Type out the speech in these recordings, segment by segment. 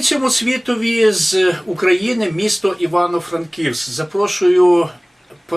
Всьому світові з України, місто Івано-Франківськ. Запрошую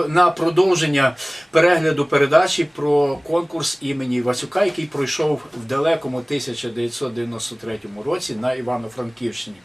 на продовження перегляду передачі про конкурс імені Васюка, який пройшов в далекому 1993 році на Івано-Франківщині.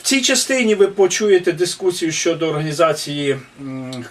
В цій частині ви почуєте дискусію щодо організації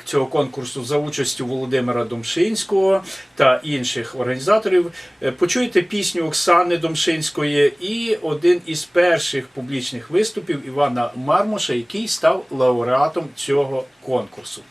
цього конкурсу за участю Володимира Домшинського та інших організаторів. Е, Почуєте пісню Оксани Домшинської і один із перших публічних виступів Івана Мармуша, який став лауреатом цього конкурсу.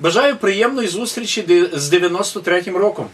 Бажаю приємної зустрічі з 93-м роком.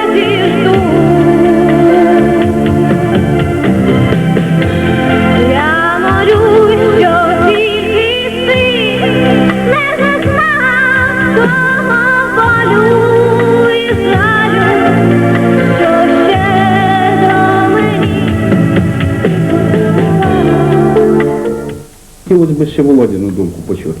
Хотілося б ще Володіну думку почути.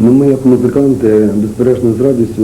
Ну, ми як музиканти безперечно з радістю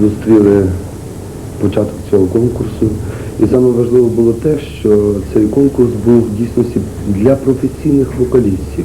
зустріли початок цього конкурсу. І саме важливо було те, що цей конкурс був в дійсності для професійних вокалістів.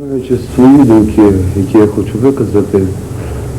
Маючи свої думки, які я хочу виказати,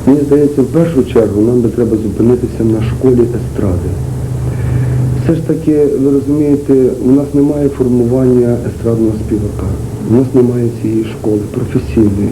мені здається, в першу чергу нам би треба зупинитися на школі естради. Все ж таки, ви розумієте, у нас немає формування естрадного співака, у нас немає цієї школи професійної.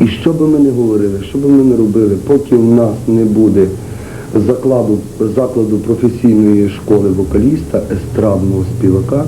І що би ми не говорили, що би ми не робили, поки в нас не буде закладу, закладу професійної школи вокаліста, естрадного співака,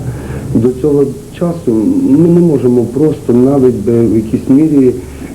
до цього часу ми не можемо просто навіть би в якійсь мірі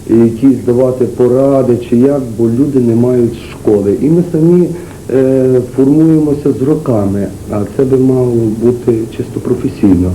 якісь давати поради чи як, бо люди не мають школи. І ми самі е, формуємося з роками, а це би мало бути чисто професійно.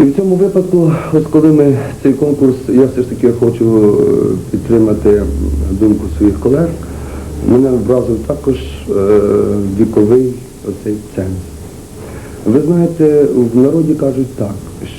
І в цьому випадку, ось коли ми цей конкурс, я все ж таки хочу е, підтримати думку своїх колег, мене вразив також е, віковий оцей ценз. Ви знаєте, в народі кажуть так,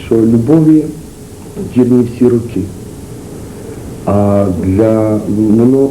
що любові вірні всі роки. А для,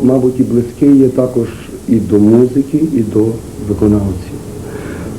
мабуть, і близьке є також і до музики, і до виконавців.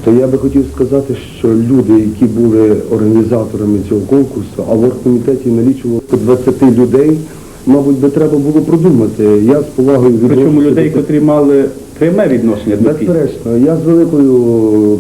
То я би хотів сказати, що люди, які були організаторами цього конкурсу, а в оргкомітеті налічувало по 20 людей, мабуть, би треба було продумати. Я з повагою Причому людей, котрі мали пряме відношення до. Безперечно, я з великою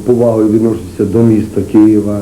повагою відношуся до міста Києва,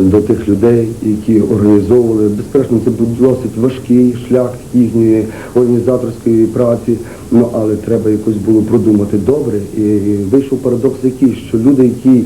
до тих людей, які організовували. Безперечно, це був досить важкий шлях їхньої організаторської праці, ну але треба якось було продумати добре. І вийшов парадокс який, що люди, які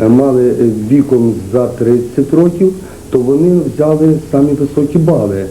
е, мали е, віком за 30 років, то вони взяли самі високі бали.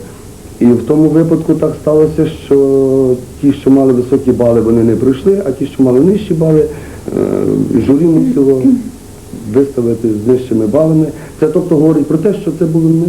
І в тому випадку так сталося, що ті, що мали високі бали, вони не пройшли, а ті, що мали нижчі бали, е, журі мусило виставити з нижчими балами. Це тобто говорить про те, що це було не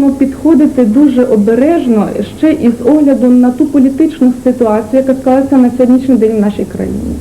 потрібно підходити дуже обережно ще із огляду на ту політичну ситуацію, яка склалася на сьогоднішній день в нашій країні.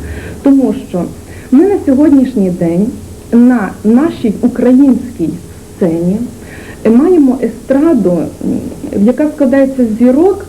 Тому що ми на сьогоднішній день на нашій українській сцені маємо естраду, яка складається з зірок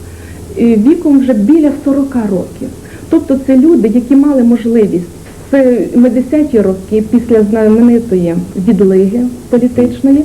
віком вже біля 40 років. Тобто це люди, які мали можливість в 70-ті роки після знаменитої відлиги політичної, і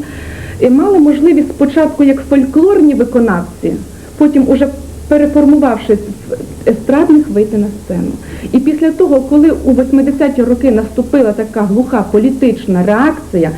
мали можливість спочатку як фольклорні виконавці, потім уже переформувавшись в естрадних вийти на сцену. І після того, коли у 80-ті роки наступила така глуха політична реакція,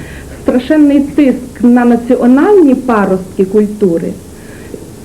страшенний тиск на національні паростки культури,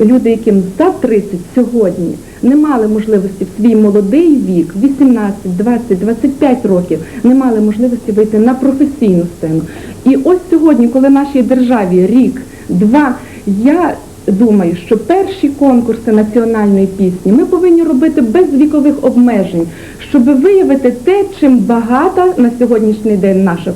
люди, яким за 30 сьогодні не мали можливості в свій молодий вік, 18, 20, 25 років, не мали можливості вийти на професійну сцену. І ось сьогодні, коли нашій державі рік, два, я думаю, що перші конкурси національної пісні ми повинні робити без вікових обмежень, щоб виявити те, чим багата на сьогоднішній день наша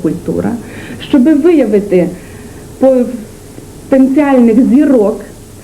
культура, щоб виявити потенціальних зірок,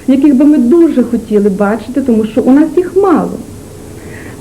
яких би ми дуже хотіли бачити, тому що у нас їх мало.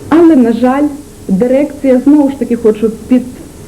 Але, на жаль, дирекція, знову ж таки, хочу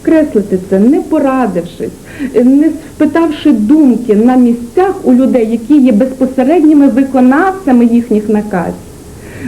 підкреслити це, не порадившись, не спитавши думки на місцях у людей, які є безпосередніми виконавцями їхніх наказів.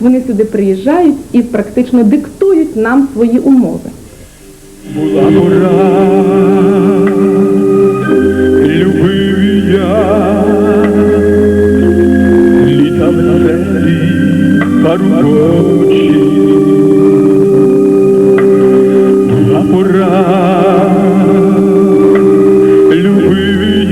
Вони сюди приїжджають і практично диктують нам свої умови. Була пора, любив я, літа веселі, пару